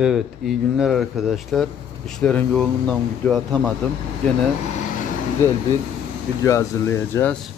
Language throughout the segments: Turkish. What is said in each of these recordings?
Evet, iyi günler arkadaşlar. İşlerin yoğunluğundan video atamadım. Gene güzel bir video hazırlayacağız.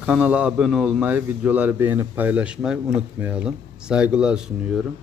Kanala abone olmayı, videoları beğenip paylaşmayı unutmayalım. Saygılar sunuyorum.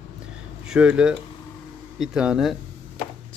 Şöyle bir tane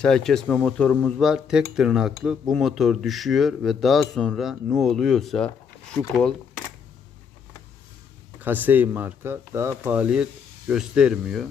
çay kesme motorumuz var. Tek tırnaklı. Bu motor düşüyor ve daha sonra ne oluyorsa şu kol Kasey marka daha faaliyet göstermiyor.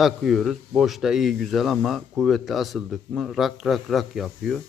Takıyoruz. Boşta iyi güzel ama kuvvetli asıldık mı rak rak rak yapıyor.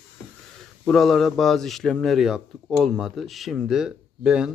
Buralara bazı işlemler yaptık. Olmadı. Şimdi ben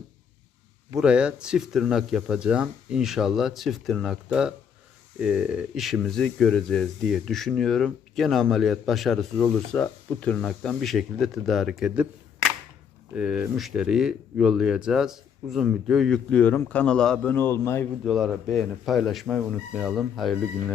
buraya çift tırnak yapacağım. İnşallah çift tırnakta e, işimizi göreceğiz diye düşünüyorum. Gene ameliyat başarısız olursa bu tırnaktan bir şekilde tedarik edip e, müşteriyi yollayacağız. Uzun video yüklüyorum. Kanala abone olmayı, videolara beğenip paylaşmayı unutmayalım. Hayırlı günler.